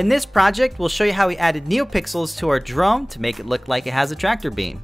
In this project, we'll show you how we added NeoPixels to our drone to make it look like it has a tractor beam.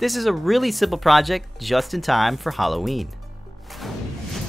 This is a really simple project just in time for Halloween.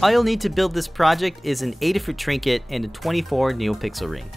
All you'll need to build this project is an Adafruit trinket and a 24 NeoPixel ring.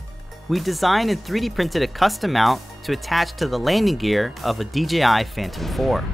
We designed and 3D printed a custom mount to attach to the landing gear of a DJI Phantom 4.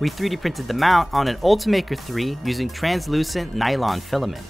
We 3D printed the mount on an Ultimaker 3 using translucent nylon filament.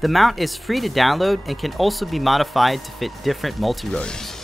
The mount is free to download and can also be modified to fit different multi-rotors.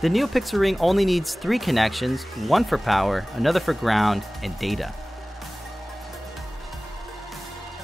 The NeoPixel ring only needs three connections, one for power, another for ground, and data.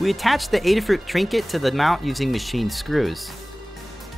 We attached the Adafruit trinket to the mount using machine screws.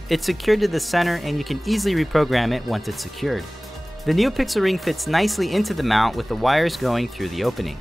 It's secured to the center and you can easily reprogram it once it's secured. The NeoPixel ring fits nicely into the mount with the wires going through the opening.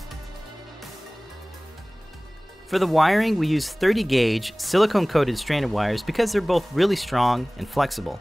For the wiring, we use 30 gauge silicone coated stranded wires because they're both really strong and flexible.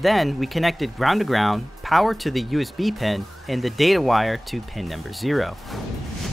Then we connected ground to ground, power to the USB pin, and the data wire to pin number 0.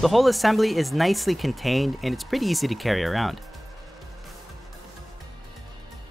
The whole assembly is nicely contained and it's pretty easy to carry around.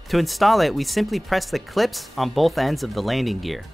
To install it, we simply press the clips on both ends of the landing gear.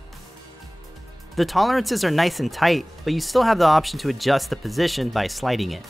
The tolerances are nice and tight, but you still have the option to adjust the position by sliding it.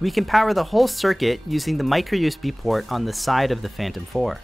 We can power the whole circuit using the micro USB port on the side of the Phantom 4.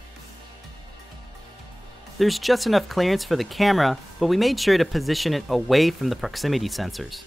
There's just enough clearance for the camera, but we made sure to position it away from the proximity sensors.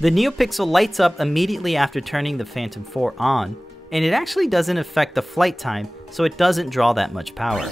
The NeoPixel lights up immediately after turning the Phantom 4 on, and it actually doesn't affect the flight time, so it doesn't draw that much power.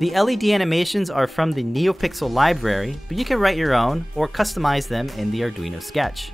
The LED animations are from the NeoPixel library, but you can write your own or customize them in the Arduino Sketch.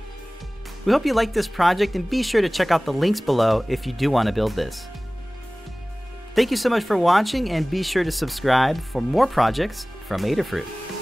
We hope you like this project and be sure to check out the links below if you do want to build this. Thank you so much for watching and be sure to subscribe for more projects from Adafruit.